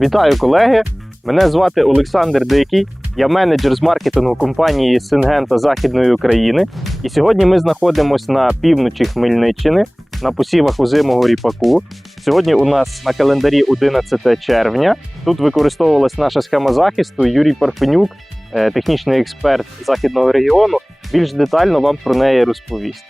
Вітаю, колеги! Мене звати Олександр Дикий. Я менеджер з маркетингу компанії Сингента Західної України. І сьогодні ми знаходимося на півночі Хмельниччини на посівах озимого ріпаку. Сьогодні у нас на календарі 11 червня. Тут використовувалась наша схема захисту. Юрій Парфенюк, е, технічний експерт західного регіону, більш детально вам про неї розповість.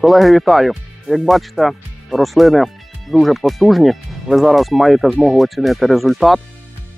Колеги, вітаю! Як бачите, рослини дуже потужні. Ви зараз маєте змогу оцінити результат.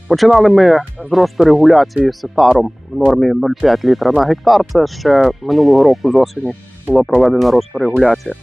Починали ми з росту регуляції сетаром в нормі 0,5 літра на гектар. Це ще минулого року з осені була проведена росторегуляція.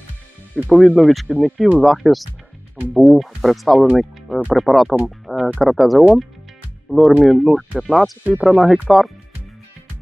Відповідно від шкідників захист був представлений е, препаратом е, Каратезеон в нормі 0,15 літра на гектар.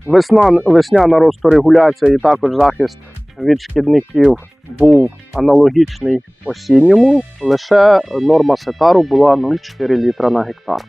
Весна, весняна росторегуляція і також захист від шкідників був аналогічний осінньому, лише норма сетару була 0,4 літра на гектар.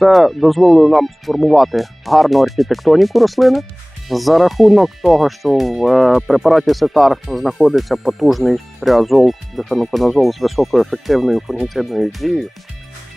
Це дозволило нам сформувати гарну архітектоніку рослини. За рахунок того, що в е, препараті сетар знаходиться потужний тріазол, дефеноконазол з високою ефективною фунгіцидною дією,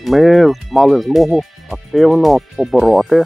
ми мали змогу активно побороти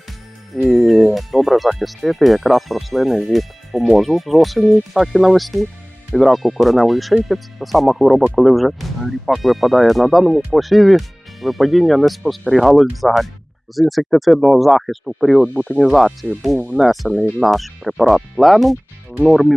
і добре захистити якраз рослини від помозу з осені, так і навесні, від раку кореневої шийки. Це та сама хвороба, коли вже ріпак випадає на даному посіві, випадіння не спостерігалось взагалі. З інсектицидного захисту в період бутинізації був внесений наш препарат пленум в нормі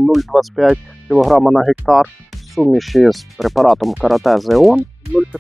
0,25 кг на гектар, в суміші з препаратом карате Зеон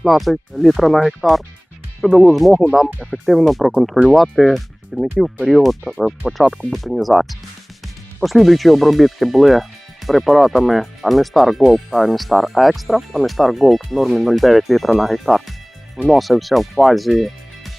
0,15 літра на гектар, що дало змогу нам ефективно проконтролювати шкідників в період е, початку бутинізації. Послідуючі обробітки були препаратами Amistar Gold та Amistar Extra. Amistar Gold в нормі 0,9 літра на гектар вносився в фазі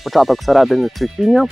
початок середини цвітіння.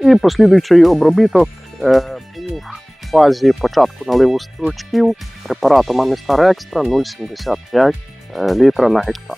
І послідуючий обробіток е, був в фазі початку наливу стручків препаратом Amistar Extra 0,75 е, літра на гектар.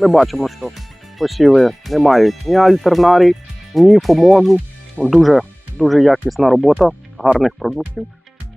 Ми бачимо, що посіви не мають ні альтернарій, ні фомозу. Дуже, дуже якісна робота гарних продуктів.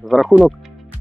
За рахунок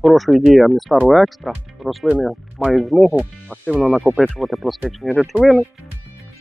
хорошої дії Амістару Екстра рослини мають змогу активно накопичувати пластичні речовини,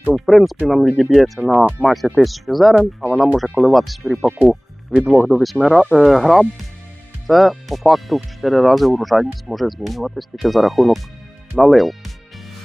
що в принципі нам відіб'ється на масі тисячі зерен, а вона може коливатися в ріпаку від 2 до 8 ра- е, грам. Це по факту в 4 рази урожайність може змінюватись тільки за рахунок наливу.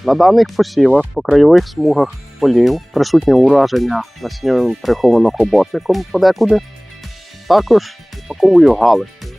На даних посівах по краєвих смугах полів присутнє ураження насіннєвим приховано хоботником подекуди, також ріпаковою галицею.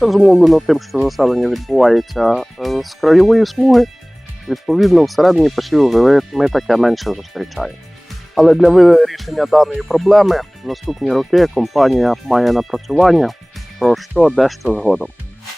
Це зумовлено тим, що заселення відбувається е, з краєвої смуги. Відповідно, всередині посіву ми таке менше зустрічаємо. Але для вирішення даної проблеми в наступні роки компанія має напрацювання про що дещо згодом.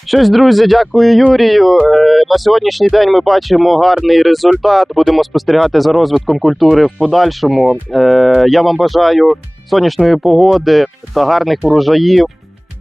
Щось, друзі, дякую Юрію. Е, На сьогоднішній день ми бачимо гарний результат. Будемо спостерігати за розвитком культури в подальшому. Е, Я вам бажаю сонячної погоди та гарних врожаїв.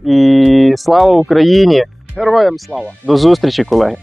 І слава Україні! Героям слава! До зустрічі, колеги!